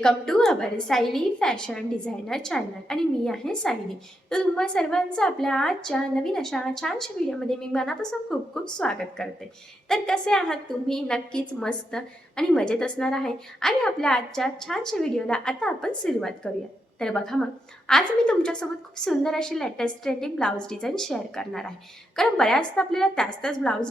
Welcome to our Sayali fashion designer channel आणि मी आहे सायली. तर तुम्हा सर्वांचं आपल्या आजच्या नवीन अशा छानशा व्हिडिओमध्ये मी मनापासून खूप खूप स्वागत करते. तर कसे आहात तुम्ही? नक्कीच मस्त आणि मजेत असणार आहे. आणि आपल्या आजच्या छानशा व्हिडिओला आता आपण सुरुवात करूया तर बघा मग आज मी तुमच्यासोबत खूप सुंदर अशी latest trending blouse design share करणार आहे. कारण बऱ्याचदा आपल्याला त्याच त्याच ब्लाऊज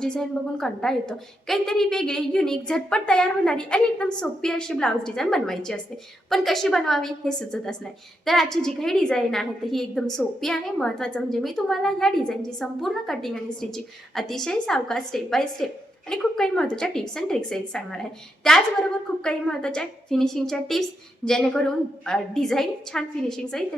डिझाईन बघून कंटाळा येतो. काहीतरी वेगळी युनिक झटपट तयार होणारी आणि एकदम सोपी अशी ब्लाऊज डिझाईन बनवायची असते. पण कशी बनवावी हे सुचतच नाही तर आजची जी काही डिझाईन आहे तर ही एकदम सोपी आहे. महत्त्वाचं म्हणजे मी तुम्हाला ह्या डिझाईनची संपूर्ण कटिंग आणि स्टिचिंग अतिशय सावकाश स्टेप बाय स्टेप आणि खूप काही महत्त्वाच्या टिप्स अँड आहेत सांगणार आहे. त्याचबरोबर खूप काही महत्त्वाच्या फिनिशिंगच्या टिप्स जेणेकरून डिझाईन छान फिनिशिंगचंही ते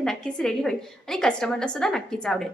नक्कीच रेडी होईल आणि कस्टमरला सुद्धा नक्कीच आवडेल.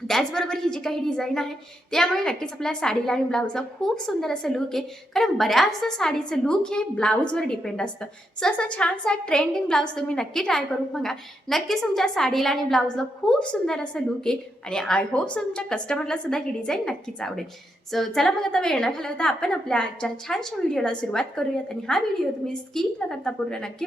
त्याचबरोबर ही जी काही डिझाईन आहे त्यामुळे नक्कीच आपल्या साडीला आणि ब्लाऊजला खूप सुंदर असं लुक आहे. कारण बऱ्याचशा साडीचं लुक हे ब्लाऊजवर डिपेंड असतं. सो असं छानसा ट्रेंडिंग ब्लाऊज तुम्ही नक्की ट्राय करून बघा. नक्कीच तुमच्या साडीला आणि ब्लाऊजला खूप सुंदर असं लुक आहे. आणि आय होप तुमच्या कस्टमरला सुद्धा ही डिझाईन नक्कीच आवडेल. सो चला मग आता वेळ ना घालवता आपण आपल्या आजच्या छानशा व्हिडिओला सुरुवात करूयात. आणि हा व्हिडिओ तुम्ही स्किप न करता पूर्ण नक्की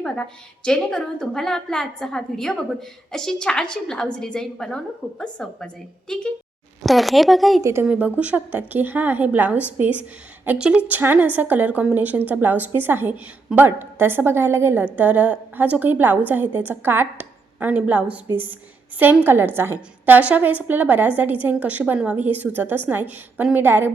बघा. जेणेकरून तुम्हाला आपला आजचा हा व्हिडिओ बघून अशी छानशी ब्लाऊज डिझाईन बनवणं खूपच सोपं जाईल. ठीक आहे? तर हे बघा इथे तुम्ही बघू शकता की हा आहे ब्लाऊज पीस. ॲक्च्युली छान असा कलर कॉम्बिनेशनचा ब्लाऊज पीस आहे. बट तसं बघायला गेलं तर हा जो काही ब्लाऊज आहे त्याचा काट आणि ब्लाऊज पीस. सेम कलरचा आहे. तर अशा वेळेस आपल्याला बऱ्याचदा डिझाईन कशी बनवावी हे सुचतच नाही. पण मी डायरेक्ट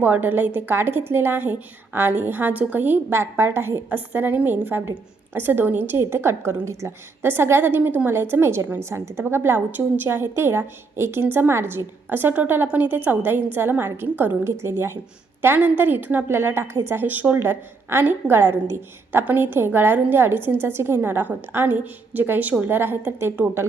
बॉर्डरला इथे काट घेतलेला आहे आणि हा जो काही बॅक पार्ट आहे अस्तर आणि मेन फॅब्रिक असं दोन इथे कट करून घेतलं. तर सगळ्यात आधी मी तुम्हाला याचं मेजरमेंट सांगते. तर बघा ब्लाऊजची उंची आहे तेरा एक इंच मार्जिन असं टोटल आपण इथे चौदा इंचाला मार्किंग करून घेतलेली आहे. त्यानंतर इथून आपल्याला टाकायचं आहे शोल्डर आणि गळारुंदी. तर आपण इथे गळारुंदी अडीच इंचाची घेणार आहोत आणि जे काही शोल्डर आहे तर ते टोटल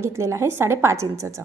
घेतलेलं आहे साडेपाच इंचाचं.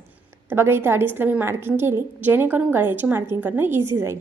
तर बघा इथे अडीचला मी मार्किंग केली जेणेकरून गळ्याची मार्किंग करणं इझी जाईल.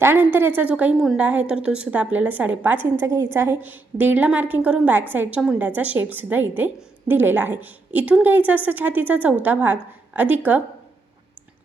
त्यानंतर याचा जो काही मुंडा आहे तर तो सुद्धा आपल्याला साडेपाच इंच घ्यायचा आहे. दीडला मार्किंग करून बॅक साईडच्या मुंड्याचा शेपसुद्धा इथे दिलेला आहे. इथून घ्यायचं असं छातीचा चौथा भाग अधिक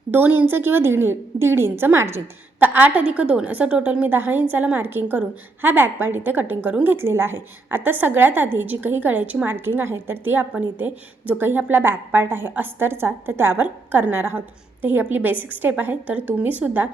दोन इंच किंवा दीड दीड इंच मार्जिन तर आठ अधिक दोन असं टोटल मी दहा इंचाला मार्किंग करून हा बॅक पार्ट इथे कटिंग करून घेतलेला आहे. आता सगळ्यात आधी जी काही गळ्याची मार्किंग आहे तर ती आपण इथे जो काही आपला बॅक पार्ट आहे अस्तरचा तर त्यावर करणार आहोत. तर ही आपली बेसिक स्टेप आहे. तर तुम्हीसुद्धा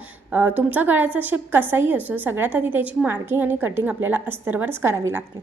तुमचा गळ्याचा शेप कसाही असो सगळ्यात आधी त्याची मार्किंग आणि कटिंग आपल्याला अस्तरवरच करावी लागते.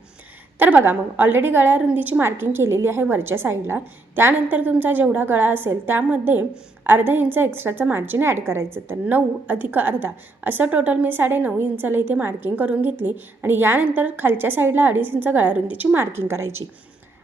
तर बघा मग ऑलरेडी गळ्या रुंदीची मार्किंग केलेली आहे वरच्या साईडला त्यानंतर तुमचा जेवढा गळा असेल त्यामध्ये अर्धा इंच एक्स्ट्राचं मार्जिन ॲड करायचं. तर नऊ अधिक अर्धा असं टोटल मी साडे नऊ इंचाला इथे मार्किंग करून घेतली. आणि यानंतर खालच्या साईडला अडीच इंच गळ्यारुंदीची मार्किंग करायची.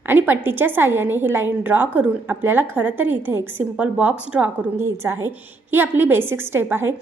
आणि पट्टीच्या साह्याने ही लाईन ड्रॉ करून आपल्याला खरं तर इथे एक सिंपल बॉक्स ड्रॉ करून घ्यायचा आहे. ही आपली बेसिक स्टेप आहे.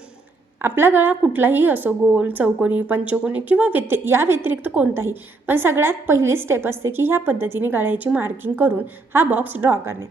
आपला गळा कुठलाही असो गोल चौकोनी पंचकोनी किंवा व्यति या व्यतिरिक्त कोणताही पण सगळ्यात पहिली स्टेप असते की ह्या पद्धतीने गळ्याची मार्किंग करून हा बॉक्स ड्रॉ करणे.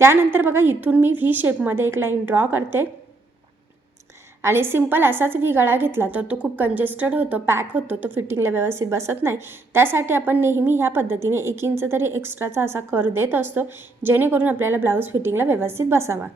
त्यानंतर बघा इथून मी व्ही शेपमध्ये एक लाईन ड्रॉ करते. आणि सिंपल असाच व्ही गळा घेतला तर तो खूप कंजेस्टेड होतो पॅक होतो तो फिटिंगला व्यवस्थित बसत नाही. त्यासाठी आपण नेहमी ह्या पद्धतीने एक इंच तरी एक्स्ट्राचा असा कर देत असतो जेणेकरून आपल्याला ब्लाऊज फिटिंगला व्यवस्थित बसावा.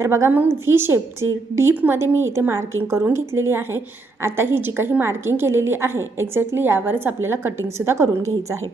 तर बघा मग व्ही शेपची डीपमध्ये मी इथे मार्किंग करून घेतलेली आहे. आता ही जी काही मार्किंग केलेली आहे एक्झॅक्टली यावरच आपल्याला कटिंगसुद्धा करून घ्यायचं आहे.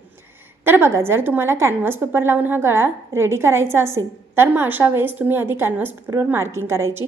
तर बघा जर तुम्हाला कॅनव्हास पेपर लावून हा गळा रेडी करायचा असेल तर मग अशा वेळेस तुम्ही आधी कॅनव्हास पेपरवर मार्किंग करायची.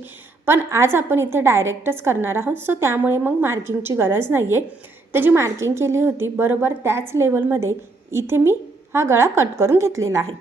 पण आज आपण इथे डायरेक्टच करणार आहोत सो त्यामुळे मग मार्किंगची गरज नाही आहे तर जी मार्किंग केली होती बरोबर त्याच लेवलमध्ये इथे मी हा गळा कट करून घेतलेला आहे.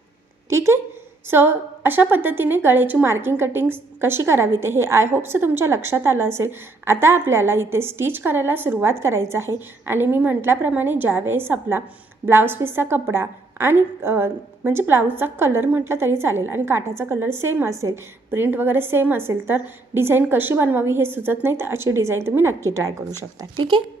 ठीक आहे? सो अशा पद्धतीने गळ्याची मार्किंग कटिंग्स कशी करावी ते हे आय होपचं तुमच्या लक्षात आलं असेल. आता आपल्याला इथे स्टिच करायला सुरुवात करायचं आहे. आणि मी म्हटल्याप्रमाणे ज्यावेळेस आपला ब्लाऊज पीसचा कपडा आणि म्हणजे ब्लाऊजचा कलर म्हटलं तरी चालेल आणि काठाचा कलर सेम असेल प्रिंट वगैरे सेम असेल तर डिझाईन कशी बनवावी हे सुचत नाही तर अशी डिझाईन तुम्ही नक्की ट्राय करू शकता. ठीक आहे?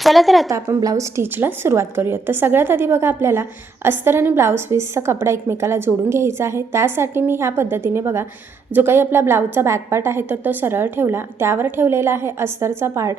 चला तर आता आपण ब्लाऊज स्टिचला सुरुवात करूयात. तर सगळ्यात आधी बघा आपल्याला अस्तर आणि ब्लाऊज पीसचा कपडा एकमेकाला जोडून घ्यायचा आहे. त्यासाठी मी ह्या पद्धतीने बघा जो काही आपला ब्लाऊजचा बॅक पार्ट आहे तर तो सरळ ठेवला. त्यावर ठेवलेला आहे अस्तरचा पार्ट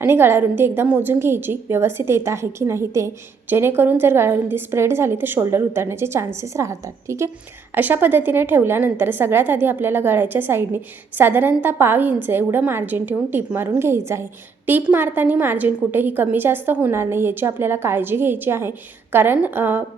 आणि गळारुंदी एकदा मोजून घ्यायची व्यवस्थित येत आहे की नाही ते. जेणेकरून जर गळारुंदी स्प्रेड झाली तर शोल्डर उतरण्याचे चान्सेस राहतात. ठीक आहे? अशा पद्धतीने ठेवल्यानंतर सगळ्यात आधी आपल्याला गळ्याच्या साईडने साधारणतः पाव इंच एवढं मार्जिन ठेवून टीप मारून घ्यायचं आहे. टीप मारताना मार्जिन कुठेही कमी जास्त होणार नाही याची आपल्याला काळजी घ्यायची आहे. कारण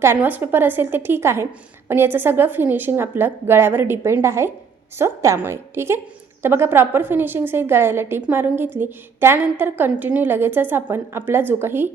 कॅनव्हास पेपर असेल ते ठीक आहे पण याचं सगळं फिनिशिंग आपलं गळ्यावर डिपेंड आहे. सो त्यामुळे. ठीक आहे? तर बघा प्रॉपर फिनिशिंगसहित गळ्याला टीप मारून घेतली. त्यानंतर कंटिन्यू लगेचच आपण आपला जो काही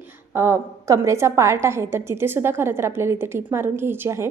कमरेचा पार्ट आहे तर तिथेसुद्धा खरं तर आपल्याला इथे टीप मारून घ्यायची आहे.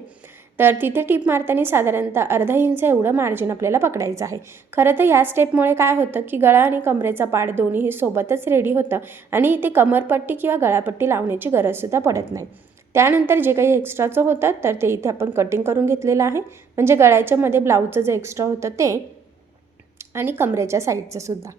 तर तिथे टीप मारताना साधारणतः अर्धा इंच एवढं मार्जिन आपल्याला पकडायचं आहे. खरं तर या स्टेपमुळे काय होतं की गळा आणि कमरेचा पार्ट दोन्हीही सोबतच रेडी होतं आणि इथे कमरपट्टी किंवा गळापट्टी लावण्याची गरजसुद्धा पडत नाही. त्यानंतर जे काही एक्स्ट्राचं होतं तर ते इथे आपण कटिंग करून घेतलेलं आहे. म्हणजे गळ्याच्यामध्ये ब्लाऊजचं जे एक्स्ट्रा होतं ते आणि कमरेच्या साईडचं सुद्धा.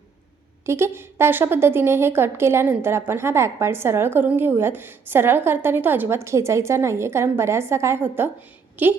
ठीक आहे? तर अशा पद्धतीने हे कट केल्यानंतर आपण हा बॅक पार्ट सरळ करून घेऊयात. सरळ करताना तो अजिबात खेचायचा नाही आहे कारण बऱ्याचदा काय होतं की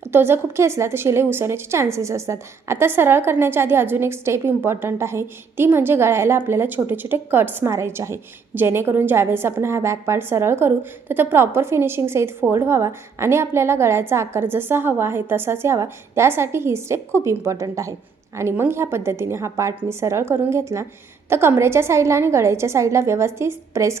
तो जर खूप खेचला तर शिलाई उसळण्याचे चान्सेस असतात. आता सरळ करण्याच्या आधी अजून एक स्टेप इम्पॉर्टंट आहे. ती म्हणजे गळ्याला आपल्याला छोटे छोटे कट्स मारायचे आहे. जेणेकरून ज्यावेळेस आपण हा बॅक पार्ट सरळ करू तर तो प्रॉपर फिनिशिंग सहित फोल्ड व्हावा आणि आपल्याला गळ्याचा आकार जसा हवा आहे तसाच यावा. त्यासाठी ही स्टेप खूप इम्पॉर्टंट आहे. आणि मग ह्या पद्धतीने हा पार्ट मी सरळ करून घेतला. तर कमरेच्या साईडला आणि गळ्याच्या साईडला व्यवस्थित प्रेस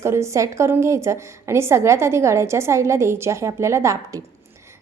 करून सेट करून घ्यायचं आणि सगळ्यात आधी गळ्याच्या साईडला द्यायची आहे आपल्याला दापटीप.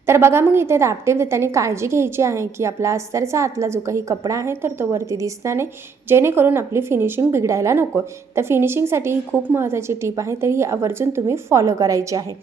तर बघा मग इथे दापटीप देताना काळजी घ्यायची आहे की आपला अस्तरचा आतला जो काही कपडा आहे तर तो वरती दिसणार नाही. जेणेकरून आपली फिनिशिंग बिघडायला नको. तर फिनिशिंगसाठी ही खूप महत्त्वाची टीप आहे तर ही आवर्जून तुम्ही फॉलो करायची आहे.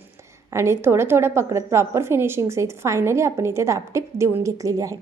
आणि थोडं थोडं पकडत प्रॉपर फिनिशिंगसहित फायनली आपण इथे दापटीप देऊन घेतलेली आहे.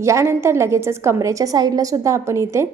यानंतर लगेचच कमरेच्या साईडला सुद्धा आपण इथे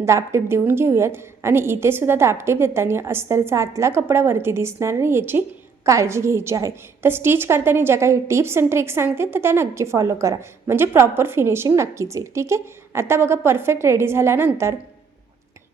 दापटीप देऊन घेऊयात. आणि इथे सुद्धा दापटीप देताना अस्तरचा आतला कपडा वरती दिसणार नाही याची काळजी घ्यायची आहे. तर स्टिच करताना ज्या काही टिप्स अँड ट्रिक्स सांगते तर त्या नक्की फॉलो करा. म्हणजे प्रॉपर फिनिशिंग नक्कीच येईल ठीक आहे? आता बघा परफेक्ट रेडी झाल्यानंतर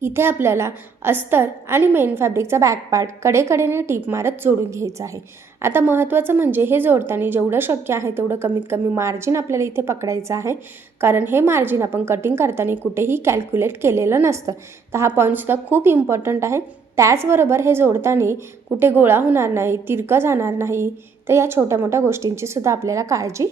इथे आपल्याला अस्तर आणि मेन फॅब्रिकचा बॅक पार्ट कडेकडेने टीप मारत जोडून घ्यायचं आहे. आता महत्त्वाचं म्हणजे हे जोडताना जेवढं शक्य आहे तेवढं कमीत कमी मार्जिन आपल्याला इथे पकडायचं आहे. कारण हे मार्जिन आपण कटिंग करताना कुठेही कॅल्क्युलेट केलेलं नसतं. तर हा पॉईंटसुद्धा खूप इम्पॉर्टंट आहे. त्याचबरोबर हे जोडताना कुठे गोळा होणार नाही तिरकं जाणार नाही तर या छोट्या मोठ्या गोष्टींची सुद्धा आपल्याला काळजी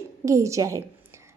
घ्यायची आहे.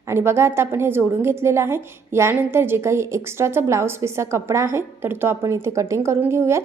आणि बघा आता आपण हे जोडून घेतलेलं आहे. यानंतर जे काही एक्स्ट्राचा ब्लाऊज पीसचा कपडा आहे तर तो आपण इथे कटिंग करून घेऊयात.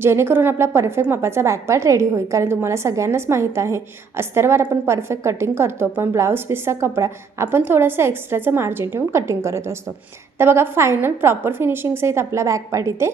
जेणेकरून आपला परफेक्ट मापाचा बॅकपार्ट रेडी होईल. कारण तुम्हाला सगळ्यांनाच माहीत आहे अस्तरवार आपण परफेक्ट कटिंग करतो पण ब्लाऊज पीसचा कपडा आपण थोडंसं एक्स्ट्राचं मार्जिन ठेवून कटिंग करत असतो. तर बघा फायनल प्रॉपर फिनिशिंगसहित आपला बॅकपार्ट इथे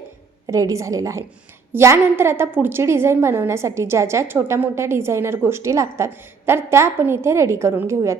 रेडी झालेला आहे. यानंतर आता पुढची डिझाईन बनवण्यासाठी ज्या ज्या छोट्या मोठ्या डिझायनर गोष्टी लागतात तर त्या आपण इथे रेडी करून घेऊयात.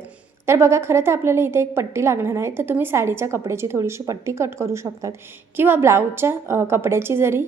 तर बघा खरं तर आपल्याला इथे एक पट्टी लागणार आहे. तर तुम्ही साडीच्या कपड्याची थोडीशी पट्टी कट करू शकतात. किंवा ब्लाऊजच्या कपड्याची जरी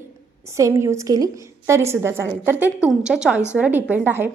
सेम यूज केली तरीसुद्धा चालेल. तर ते तुमच्या चॉईसवर डिपेंड आहे.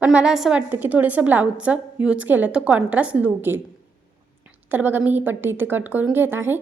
पण मला असं वाटतं की थोडंसं ब्लाऊजचं यूज केलं तर कॉन्ट्रास्ट लूक येईल. तर बघा मी ही पट्टी इथे कट करून घेत आहे.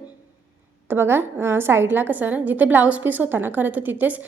तर बघा साईडला कसं ना जिथे ब्लाऊज पीस होता ना खरं तर तिथेच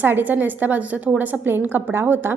साडीचा नेसत्या बाजूचा थोडासा प्लेन कपडा होता.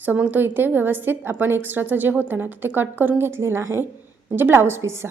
सो मग तो इथे व्यवस्थित आपण एक्स्ट्राचं जे होतं ना तर ते कट करून घेतलेलं आहे म्हणजे ब्लाऊज पीसचा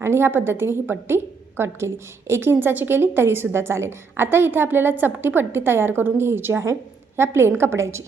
आणि ह्या पद्धतीने ही पट्टी कट केली. एक इंचाची केली तरीसुद्धा चालेल. आता इथे आपल्याला चपटी पट्टी तयार करून घ्यायची आहे ह्या प्लेन कपड्याची.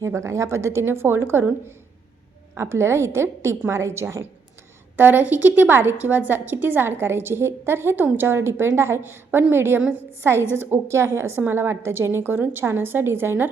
हे बघा ह्या पद्धतीने फोल्ड करून आपल्याला इथे टीप मारायची आहे. तर ही किती बारीक किंवा जा किती जाड करायची हे तर हे तुमच्यावर डिपेंड आहे. पण मीडियम साईजच ओके आहे असं मला वाटतं जेणेकरून छान असं डिझायनर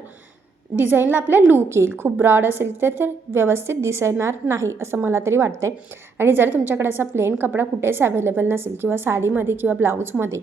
डिझाईनला आपल्या लूक येईल. खूप ब्रॉड असेल तर ते व्यवस्थित दिसणार नाही असं मला तरी वाटते आणि जर तुमच्याकडे असा प्लेन कपडा कुठेच अवेलेबल नसेल किंवा साडीमध्ये किंवा ब्लाऊजमध्ये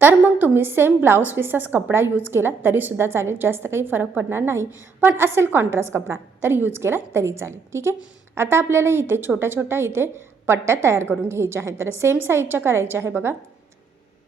तर मग तुम्ही सेम ब्लाऊज पीसचाच कपडा यूज केला तरीसुद्धा चालेल. जास्त काही फरक पडणार नाही. पण असेल कॉन्ट्रास्ट कपडा तर यूज केला तरी चालेल. ठीक आहे? आता आपल्याला इथे छोट्या छोट्या इथे पट्ट्या तयार करून घ्यायच्या आहेत. तर सेम साईजच्या करायच्या आहे बघा.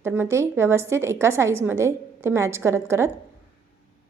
तर मग ते व्यवस्थित एका साईजमध्ये ते मॅच करत करत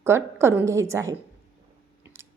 कट करून घ्यायचं आहे.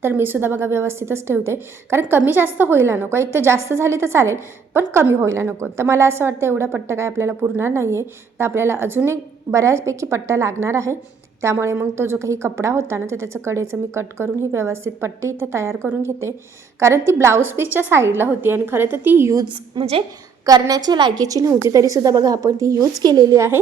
तर मी सुद्धा बघा व्यवस्थितच ठेवते. कारण कमी जास्त होईला नको. एक तर जास्त झाली तर चालेल पण कमी होईला नको. तर मला असं वाटतं एवढा पट्टा काय आपल्याला पुरणार नाही आहे तर आपल्याला अजून एक बऱ्याचपैकी पट्टा लागणार आहे. त्यामुळे मग तो जो काही कपडा होता ना तर त्याचं कडेचं मी कट करून ही व्यवस्थित पट्टी इथं तयार करून घेते. कारण ती ब्लाऊज पीसच्या साईडला होती आणि खरं तर ती यूज म्हणजे करण्याची लायकीची नव्हती. तरीसुद्धा बघा आपण ती यूज केलेली आहे.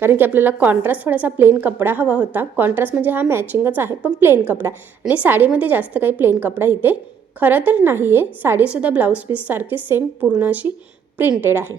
कारण की आपल्याला कॉन्ट्रास्ट थोडासा प्लेन कपडा हवा होता. कॉन्ट्रास्ट म्हणजे हा मॅचिंगच आहे पण प्लेन कपडा. आणि साडीमध्ये जास्त काही प्लेन कपडा इथे खरं तर नाही आहे साडीसुद्धा ब्लाऊज पीससारखी सेम पूर्ण अशी प्रिंटेड आहे.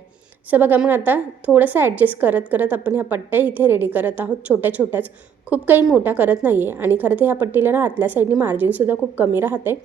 सो बघा मग आता थोडंसं ॲडजस्ट करत करत आपण ह्या पट्ट्या इथे रेडी करत आहोत. छोट्या छोट्याच. खूप काही मोठ्या करत नाही आहे आणि खरं तर ह्या पट्टीला ना आतल्या साईडनी मार्जिनसुद्धा खूप कमी राहते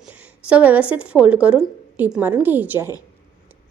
सो व्यवस्थित फोल्ड करून टीप मारून घ्यायची आहे.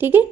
ठीक आहे?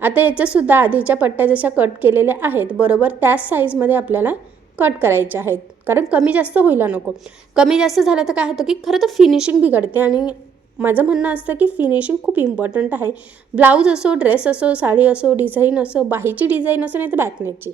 आता याच्यासुद्धा आधीच्या पट्ट्या जशा कट केलेल्या आहेत बरोबर त्याच साईजमध्ये आपल्याला कट करायच्या आहेत. कारण कमी जास्त व्हायला नको. कमी जास्त झालं तर काय होतं की खरं तर फिनिशिंग बिघडते आणि माझं म्हणणं असतं की फिनिशिंग खूप इम्पॉर्टंट आहे. ब्लाऊज असो ड्रेस असो साडी असो डिझाईन असो बाहीची डिझाईन असो नाही तर बॅकनेटची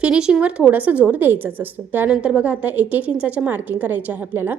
फिनिशिंगवर थोडासा जोर द्यायचाच असतो. त्यानंतर बघा आता एक एक इंचाच्या मार्किंग करायची आहे आपल्याला.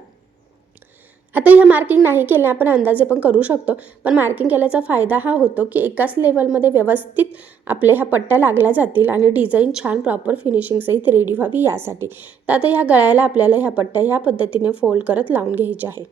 आता ह्या मार्किंग नाही केल्या आपण अंदाजे पण करू शकतो. पण मार्किंग केल्याचा फायदा हा होतो की एकाच लेवलमध्ये व्यवस्थित आपले ह्या पट्ट्या लागल्या जातील आणि डिझाईन छान प्रॉपर फिनिशिंगसहित रेडी व्हावी यासाठी. तर आता ह्या गळ्याला आपल्याला ह्या पट्ट्या ह्या पद्धतीने फोल्ड करत लावून घ्यायच्या आहे.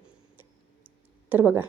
तर बघा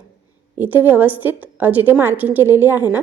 इथे व्यवस्थित जिथे मार्किंग केलेली आहे ना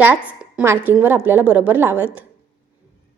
त्याच मार्किंगवर आपल्याला बरोबर लावत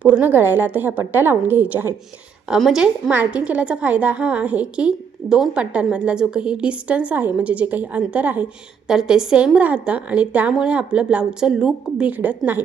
पूर्ण गळ्याला आता ह्या पट्ट्या लावून घ्यायच्या आहे. म्हणजे मार्किंग केल्याचा फायदा हा आहे की दोन पट्ट्यांमधला जो काही डिस्टन्स आहे म्हणजे जे काही अंतर आहे तर ते सेम राहतं आणि त्यामुळे आपलं ब्लाऊजचं लूक बिघडत नाही.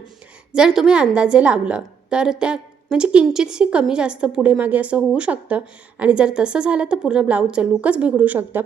जर तुम्ही अंदाजे लावलं तर त्या म्हणजे किंचितशी कमी जास्त पुढे मागे असं होऊ शकतं आणि जर तसं झालं तर पूर्ण ब्लाऊजचं लूकच बिघडू शकतं.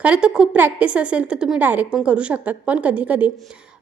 खरं तर खूप प्रॅक्टिस असेल तर तुम्ही डायरेक्ट पण करू शकतात पण कधीकधी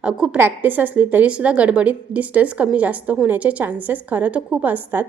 खूप प्रॅक्टिस असली तरीसुद्धा गडबडीत डिस्टन्स कमी जास्त होण्याचे चान्सेस खरं तर खूप असतात.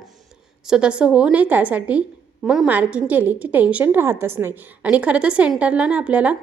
सो तसं होऊ नये त्यासाठी. मग मार्किंग केली की टेन्शन राहतच नाही. आणि खरं तर सेंटरला ना आपल्याला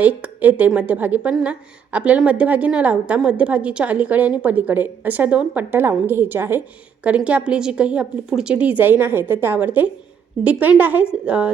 एक येते मध्यभागी पण ना आपल्याला मध्यभागी न लावता मध्यभागीच्या अलीकडे आणि पलीकडे अशा दोन पट्ट्या लावून घ्यायच्या आहे. कारण की आपली जी काही आपली पुढची डिझाईन आहे तर त्यावर ते डिपेंड आहे.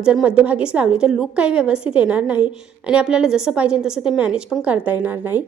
जर मध्यभागीच लावली तर लूक काही व्यवस्थित येणार नाही. आणि आपल्याला जसं पाहिजे तसं ते मॅनेज पण करता येणार नाही.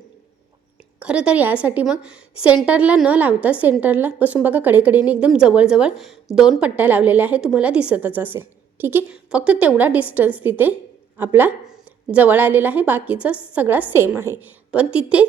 खरं तर यासाठी मग सेंटरला न लावता सेंटरला बसून बघा कडेकडेने एकदम जवळजवळ दोन पट्ट्या लावलेल्या आहेत तुम्हाला दिसतच असेल. ठीक आहे? फक्त तेवढा डिस्टन्स तिथे आपला जवळ आलेला आहे बाकीचं सगळा सेम आहे. पण तिथे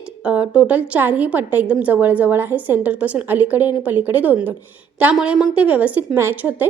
टोटल चारही पट्ट्या एकदम जवळजवळ आहे सेंटरपासून अलीकडे आणि पलीकडे दोन दोन. त्यामुळे मग ते व्यवस्थित मॅच होते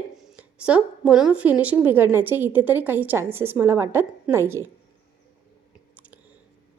सो म्हणून फिनिशिंग बिघडण्याचे इथे तरी काही चान्सेस मला वाटत नाही आहे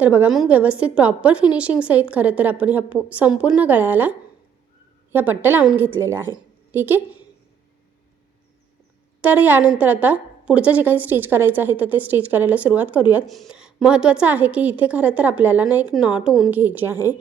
तर बघा मग व्यवस्थित प्रॉपर फिनिशिंगसहित खरं तर आपण ह्या पू संपूर्ण गळ्याला ह्या पट्ट्या लावून घेतलेल्या आहे ठीक आहे? तर यानंतर आता पुढचं जे काही स्टिच करायचं आहे तर ते स्टिच करायला सुरुवात करूयात. महत्त्वाचं आहे की इथे खरं तर आपल्याला ना एक नॉट होऊन घ्यायची आहे.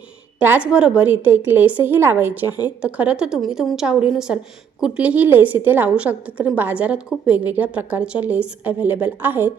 त्याचबरोबर इथे एक लेसही लावायची आहे. तर खरं तर तुम्ही तुमच्या आवडीनुसार कुठलीही लेस इथे लावू शकता. कारण बाजारात खूप वेगवेगळ्या प्रकारच्या लेस अवेलेबल आहेत.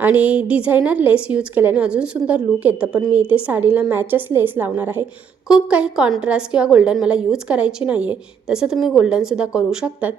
आणि डिझायनर लेस यूज केल्याने अजून सुंदर लूक येतं. पण मी इथे साडीला मॅचच लेस लावणार आहे. खूप काही कॉन्ट्रास्ट किंवा गोल्डन मला यूज करायची नाही आहे तसं तुम्ही गोल्डनसुद्धा करू शकतात.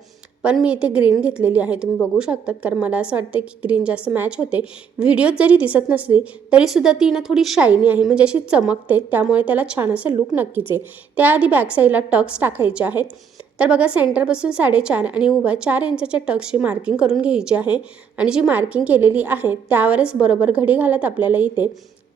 पण मी इथे ग्रीन घेतलेली आहे. तुम्ही बघू शकतात. कारण मला असं वाटतं की ग्रीन जास्त मॅच होते. व्हिडिओत जरी दिसत नसली तरीसुद्धा ती ना थोडी शायनी आहे. म्हणजे अशी चमकते. त्यामुळे त्याला छान असं लूक नक्कीच येईल. त्याआधी बॅक साईडला टक्स टाकायचे आहेत. तर बघा सेंटरपासून साडेचार आणि उभा चार इंचाच्या टक्सची मार्किंग करून घ्यायची आहे. आणि जी मार्किंग केलेली आहे त्यावरच बरोबर घडी घालत आपल्याला इथे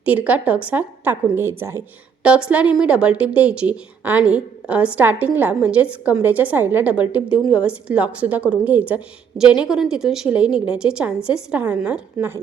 तिरका टक्स हा टाकून घ्यायचा आहे. टक्सला नेहमी डबल टिप द्यायची आणि स्टार्टिंगला म्हणजेच कमरेच्या साईडला डबल टिप देऊन व्यवस्थित लॉकसुद्धा करून घ्यायचं जेणेकरून तिथून शिलाई निघण्याचे चान्सेस राहणार नाही.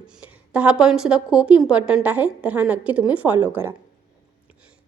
तर हा पॉईंटसुद्धा खूप इम्पॉर्टंट आहे. तर हा नक्की तुम्ही फॉलो करा.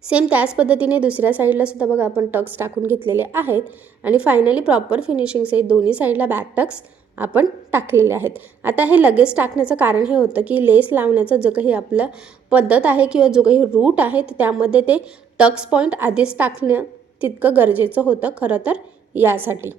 सेम त्याच पद्धतीने दुसऱ्या साईडला सुद्धा बघा आपण टक्स टाकून घेतलेले आहेत. आणि फायनली प्रॉपर फिनिशिंगसहित दोन्ही साईडला बॅक टक्स आपण टाकलेले आहेत. आता हे लगेच टाकण्याचं कारण हे होतं की लेस लावण्याचं जो काही आपलं पद्धत आहे किंवा जो काही रूट आहे त्यामध्ये ते टक्स पॉईंट आधीच टाकणं तितकं गरजेचं होतं खरं तर यासाठी.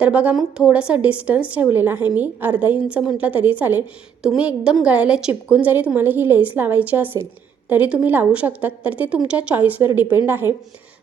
तर बघा मग थोडंसं डिस्टन्स ठेवलेलं आहे मी. अर्धा इंच म्हटलं तरी चालेल. तुम्ही एकदम गळ्याला चिपकून जरी तुम्हाला ही लेस लावायची असेल तरी तुम्ही लावू शकतात तर ते तुमच्या चॉईसवर डिपेंड आहे.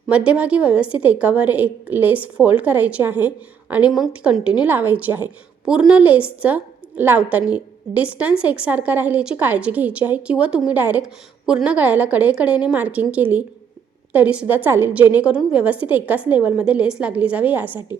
मध्यभागी व्यवस्थित एकावर एक लेस फोल्ड करायची आहे आणि मग ती कंटिन्यू लावायची आहे. पूर्ण लेसचं लावताना डिस्टन्स एकसारखा राहील याची काळजी घ्यायची आहे किंवा तुम्ही डायरेक्ट पूर्ण गळ्याला कडेकडेने मार्किंग केली तरीसुद्धा चालेल जेणेकरून व्यवस्थित एकाच लेवलमध्ये लेस लागली जावी यासाठी.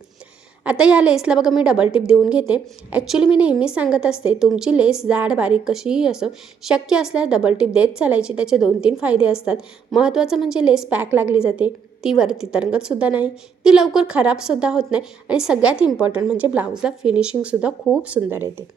आता या लेसला बघा मी डबल टिप देऊन घेते. ॲक्च्युली मी नेहमीच सांगत असते तुमची लेस जाड बारीक कशीही असो शक्य असल्यास डबल टिप देत चालायची. त्याचे दोन तीन फायदे असतात. महत्त्वाचं म्हणजे लेस पॅक लागली जाते. ती वरती तरंगतसुद्धा नाही. ती लवकर खराबसुद्धा होत नाही. आणि सगळ्यात इम्पॉर्टंट म्हणजे ब्लाऊजला फिनिशिंगसुद्धा खूप सुंदर येते.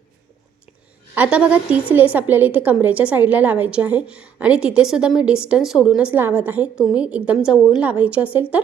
आता बघा तीच लेस आपल्याला इथे कमरेच्या साईडला लावायची आहे. आणि तिथेसुद्धा मी डिस्टन्स सोडूनच लावत आहे. तुम्ही एकदम जवळून लावायची असेल तर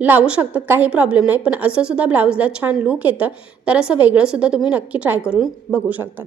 लावू शकतात काही प्रॉब्लेम नाही. पण असं सुद्धा ब्लाऊजला छान लूक येतं तर असं वेगळंसुद्धा तुम्ही नक्की ट्राय करून बघू शकतात.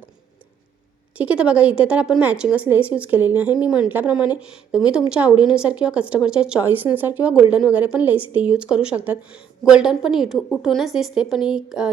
ठीक आहे तर बघा इथे तर आपण मॅचिंगच लेस यूज केलेली आहे मी म्हटल्याप्रमाणे तुम्ही तुमच्या आवडीनुसार किंवा कस्टमरच्या चॉईसनुसार किंवा गोल्डन वगैरे पण लेस इथे यूज करू शकतात. गोल्डन पण इठू उठूनच दिसते पण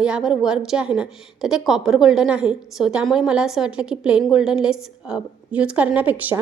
यावर वर्क जे आहे ना तर ते कॉपर गोल्डन आहे. सो त्यामुळे मला असं वाटलं की प्लेन गोल्डन लेस यूज करण्यापेक्षा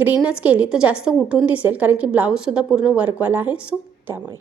ग्रीनच केली तर जास्त उठून दिसेल कारण की ब्लाऊजसुद्धा पूर्ण वर्कवाला आहे. सो त्यामुळे.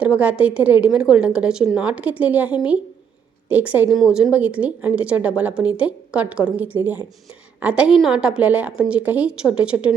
तर बघा आता इथे रेडीमेड गोल्डन कलरची नॉट घेतलेली आहे मी. ते एक साईडने मोजून बघितली आणि त्याच्यावर डबल आपण इथे कट करून घेतलेली आहे. आता ही नॉट आपल्याला आपण जे काही छोटे छोटे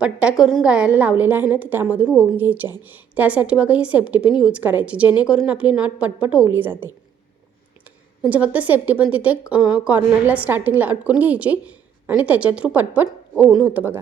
पट्ट्या करून गळ्याला लावलेल्या आहे ना तर त्यामधून ओवून घ्यायची आहे. त्यासाठी बघा ही सेफ्टी पिन यूज करायची जेणेकरून आपली नॉट पटपट ओवली जाते. म्हणजे फक्त सेफ्टी पण तिथे कॉर्नरला स्टार्टिंगला अटकून घ्यायची आणि त्याच्या थ्रू पटपट ओवून होतं बघा.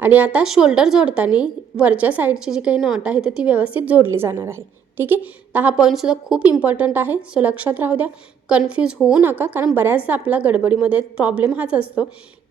आणि आता शोल्डर जोडताना वरच्या साईडची जी काही नॉट आहे तर ती व्यवस्थित जोडली जाणार आहे. ठीक आहे? तर हा पॉईंटसुद्धा खूप इम्पॉर्टंट आहे. सो लक्षात राहू द्या. कन्फ्यूज होऊ नका कारण बऱ्याचदा आपला गडबडीमध्ये प्रॉब्लेम हाच असतो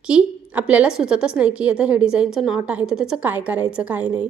की आपल्याला सुचतच नाही की आता हे डिझाईनचं नॉट आहे तर त्याचं काय करायचं काय नाही.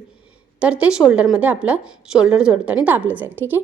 तर ते शोल्डरमध्ये आपलं शोल्डर जोडताना दाबलं जाईल. ठीक आहे?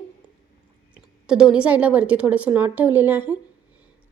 तर दोन्ही साईडला वरती थोडंसं नॉट ठेवलेलं आहे.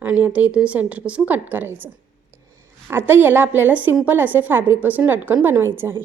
आणि आता इथून सेंटरपासून कट करायचं. आता याला आपल्याला सिंपल असे फॅब्रिकपासून लटकन बनवायचं आहे.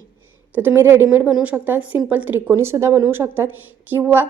तर तुम्ही रेडीमेड बनवू शकता सिंपल त्रिकोणीसुद्धा बनवू शकतात किंवा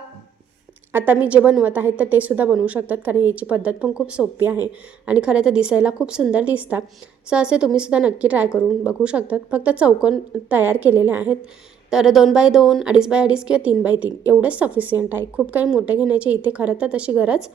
आता मी जे बनवत आहे तर ते सुद्धा बनवू शकतात कारण याची पद्धत पण खूप सोपी आहे आणि खरं तर दिसायला खूप सुंदर दिसतात. सो असे तुम्ही सुद्धा नक्की ट्राय करून बघू शकतात. फक्त चौकोन तयार केलेले आहेत. तर दोन बाय दोन अडीच बाय अडीच किंवा तीन बाय तीन एवढंच सफिशियंट आहे. खूप काही मोठे घेण्याची इथे खरं तर तशी गरज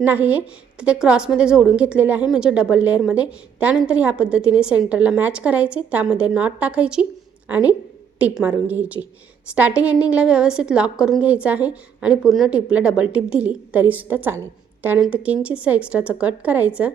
नाही आहे. तर ते क्रॉसमध्ये जोडून घेतलेले आहे म्हणजे डबल लेअरमध्ये त्यानंतर ह्या पद्धतीने सेंटरला मॅच करायचे. त्यामध्ये नॉट टाकायची आणि टिप मारून घ्यायची. स्टार्टिंग एंडिंगला व्यवस्थित लॉक करून घ्यायचं आहे आणि पूर्ण टिपला डबल टिप दिली तरीसुद्धा चालेल. त्यानंतर किंचितचं एक्स्ट्राचं कट करायचं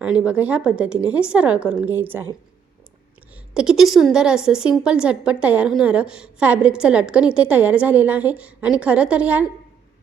आणि बघा ह्या पद्धतीने हे सरळ करून घ्यायचं आहे. तर किती सुंदर असं सिंपल झटपट तयार होणारं फॅब्रिकचं लटकन इथे तयार झालेलं आहे. आणि खरं तर या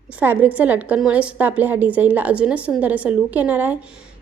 फॅब्रिकचं लटकनमुळे सुद्धा आपल्या ह्या डिझाईनला अजूनच सुंदर असं लूक येणार आहे.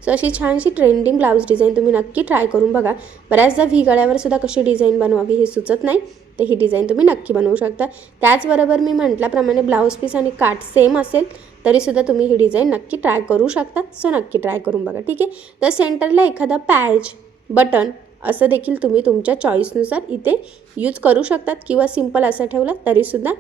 सो अशी छानशी ट्रेंडिंग ब्लाऊज डिझाईन तुम्ही नक्की ट्राय करून बघा. बऱ्याचदा व्ही गळ्यावर सुद्धा कशी डिझाईन बनवावी हे सुचत नाही तर ही डिझाईन तुम्ही नक्की बनवू शकता. त्याचबरोबर मी म्हटल्याप्रमाणे ब्लाऊज पीस आणि काठ सेम असेल तरीसुद्धा तुम्ही ही डिझाईन नक्की ट्राय करू शकता. सो नक्की ट्राय करून बघा ठीक आहे? तर सेंटरला एखादा पॅच बटन असं देखील तुम्ही तुमच्या चॉईसनुसार इथे यूज करू शकतात किंवा सिंपल असं ठेवलं तरीसुद्धा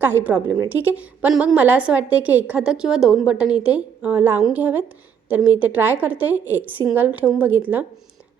काही प्रॉब्लेम नाही. ठीक आहे? पण मग मला असं वाटते की एखादं किंवा दोन बटन इथे लावून घ्यावेत. तर मी इथे ट्राय करते. एक सिंगल ठेवून बघितलं.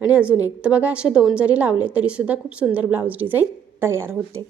आणि अजून एक. तर बघा असे दोन जरी लावले तरीसुद्धा खूप सुंदर ब्लाऊज डिझाईन तयार होते.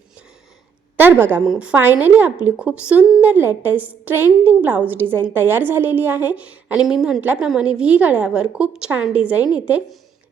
तर बघा मग फायनली आपली खूप सुंदर लेटेस्ट ट्रेंडिंग ब्लाऊज डिझाईन तयार झालेली आहे. आणि मी म्हटल्याप्रमाणे व्ही गळ्यावर खूप छान डिझाईन इथे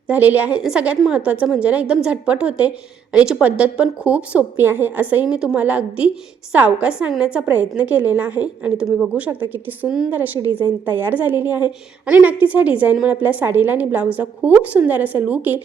झालेली आहे. सगळ्यात महत्त्वाचं म्हणजे ना एकदम झटपट होते. आणि याची पद्धत पण खूप सोपी आहे. असंही मी तुम्हाला अगदी सावकाश सांगण्याचा प्रयत्न केलेला आहे. आणि तुम्ही बघू शकता किती सुंदर अशी डिझाईन तयार झालेली आहे. आणि नक्कीच ह्या डिझाईनमुळे आपल्या साडीला आणि ब्लाऊजला खूप सुंदर असं लूक येईल.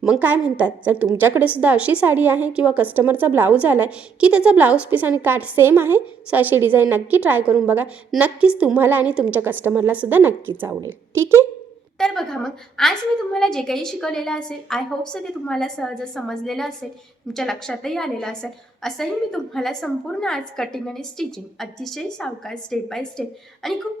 मग काय म्हणतात? जर तुमच्याकडे सुद्धा अशी साडी आहे किंवा कस्टमरचा ब्लाऊज आला आहे की त्याचा ब्लाऊज पीस आणि काठ सेम आहे सो अशी डिझाईन नक्की ट्राय करून बघा. नक्कीच तुम्हाला आणि तुमच्या कस्टमरला सुद्धा नक्कीच आवडेल. ठीक आहे? तर बघा मग आज मी तुम्हाला जे काही शिकवलेलं असेल आय होप ते तुम्हाला सहज समजलेलं असेल तुमच्या लक्षातही आलेलं असेल. असंही मी तुम्हाला संपूर्ण आज कटिंग आणि स्टिचिंग अतिशय सावकाश स्टेप बाय स्टेप आणि खूप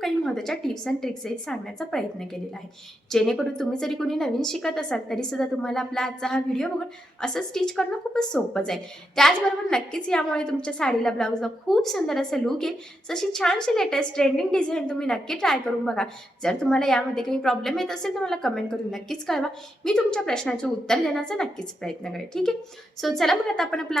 काही महत्त्वाच्या टिप्स अँड ट्रिक्सही सांगण्याचा प्रयत्न केलेला आहे. जेणेकरून तुम्ही जरी कोणी नवीन शिकत असाल तरी सुद्धा तुम्हाला आपला आजचा हा व्हिडिओ बघून असं स्टिच करणं खूपच सोपं जाईल. त्याचबरोबर नक्कीच यामुळे तुमच्या साडीला ब्लाऊजला खूप सुंदर असं लुक येईल. तशी छानशी लेटेस्ट ट्रेंडिंग डिझाईन तुम्ही नक्की ट्राय करून बघा. जर तुम्हाला यामध्ये काही प्रॉब्लेम येत असेल तर मला कमेंट करून नक्कीच कळवा. मी तुमच्या प्रश्नाचे उत्तर देण्याचा नक्कीच प्रयत्न करेन. ठीक आहे? सो चला मग आता आपण आपला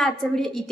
आजचा व्हिडिओ इथे